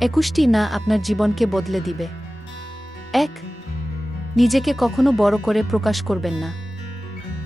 একুশটি না আপনার জীবনকে বদলে দিবে। এক, নিজেকে কখনো বড় করে প্রকাশ করবেন না।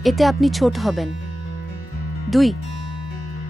এতে আপনি ছোট হবেন। দুই,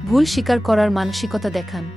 ভুল স্বীকার করার মানসিকতা দেখান।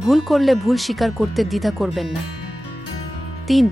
ভুল করলে ভুল স্বীকার করতে দ্বিধা করবেন না। তিন,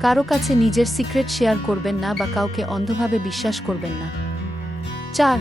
কারও কাছে নিজের সিক্রেট শেয়ার করবেন না বা কাউকে অন্ধভাবে বিশ্বাস করবেন না। চার,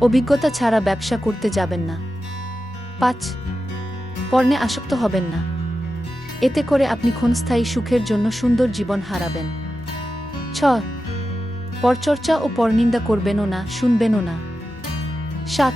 অভিজ্ঞতা ছাড়া ব্যবসা করতে যাবেন না। পাঁচ পর্ণে আসক্ত হবেন না। এতে করে আপনি ক্ষণস্থায়ী সুখের জন্য সুন্দর জীবন হারাবেন। ছ, পরচর্চা ও পরনিন্দা করবেনও না, শুনবেনও না। সাত,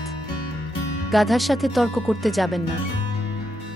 গাধার সাথে তর্ক করতে যাবেন না।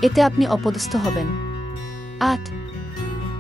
এতে আপনি অপদস্থ হবেন। আট,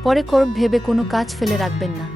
পরে করব ভেবে কোনো কাজ ফেলে রাখবেন না।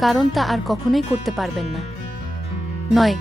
কারণ তা আর কখনোই করতে পারবেন না। নয়,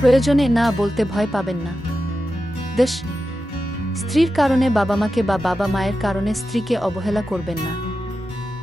প্রয়োজনে না বলতে ভয় পাবেন না। দশ স্ত্রীর কারণে বাবা মাকে বা বাবা মায়ের কারণে স্ত্রীকে অবহেলা করবেন না।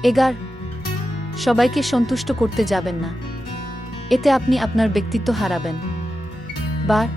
এগার, সবাইকে সন্তুষ্ট করতে যাবেন না। এতে আপনি আপনার ব্যক্তিত্ব হারাবেন। বার,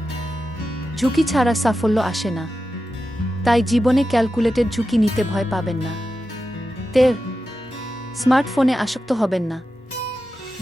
ঝুঁকি ছাড়া সাফল্য আসে না। তাই জীবনে ক্যালকুলেটেড ঝুঁকি নিতে ভয় পাবেন না। তের, স্মার্টফোনে আসক্ত হবেন না।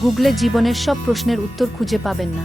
গুগলে জীবনের সব প্রশ্নের উত্তর খুঁজে পাবেন না।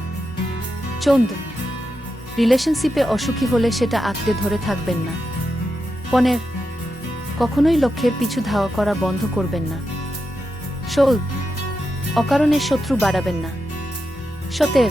চন্দ রিলেশনশিপে অসুখী হলে সেটা আঁকড়ে ধরে থাকবেন না। পনেরো, কখনোই লক্ষ্যের পিছু ধাওয়া করা বন্ধ করবেন না। ষোল, অকারণে শত্রু বাড়াবেন না। সতের,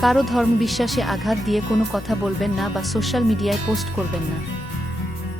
কারও ধর্ম বিশ্বাসে আঘাত দিয়ে কোনো কথা বলবেন না বা সোশ্যাল মিডিয়ায় পোস্ট করবেন না।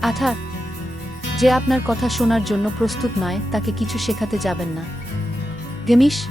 আঠার, যে আপনার কথা শোনার জন্য প্রস্তুত নয়, তাকে কিছু শেখাতে যাবেন না। গেমিস,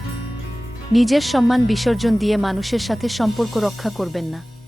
নিজের সম্মান বিসর্জন দিয়ে মানুষের সাথে সম্পর্ক রক্ষা করবেন না।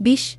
বিশ,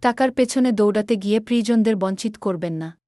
টাকার পেছনে দৌড়াতে গিয়ে প্রিয়জনদের বঞ্চিত করবেন না।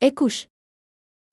একুশ,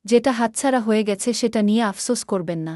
যেটা হাতছাড়া হয়ে গেছে সেটা নিয়ে আফসোস করবেন না।